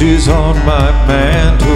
ashes on my mantle,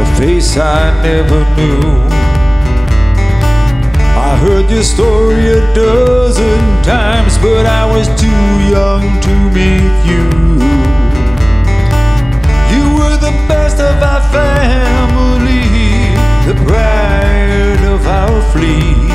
a face I never knew. I heard your story a dozen times, but I was too young to meet you. You were the best of our family, the pride of our fleet.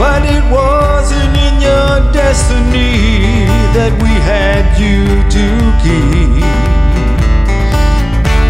But it wasn't in your destiny that we had you to keep.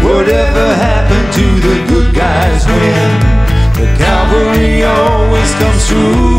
Whatever happened to the good guys when the cavalry always comes through?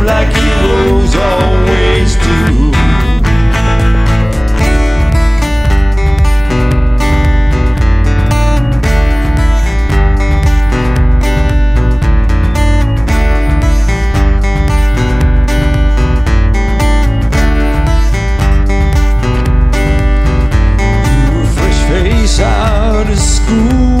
School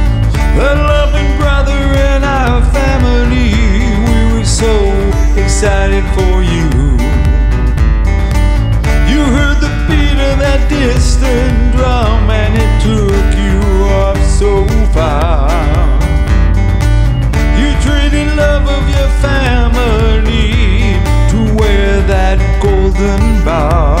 golden bar.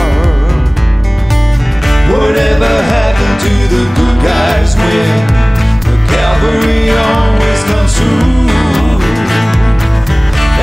Whatever happened to the good guys when the cavalry always comes through?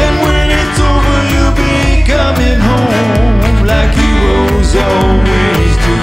And when it's over, you'll be coming home like heroes always do.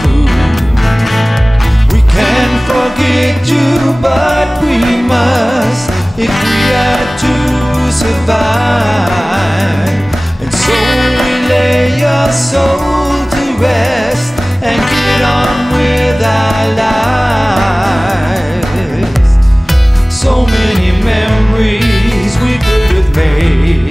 We can't forget you, but we must if we are to survive.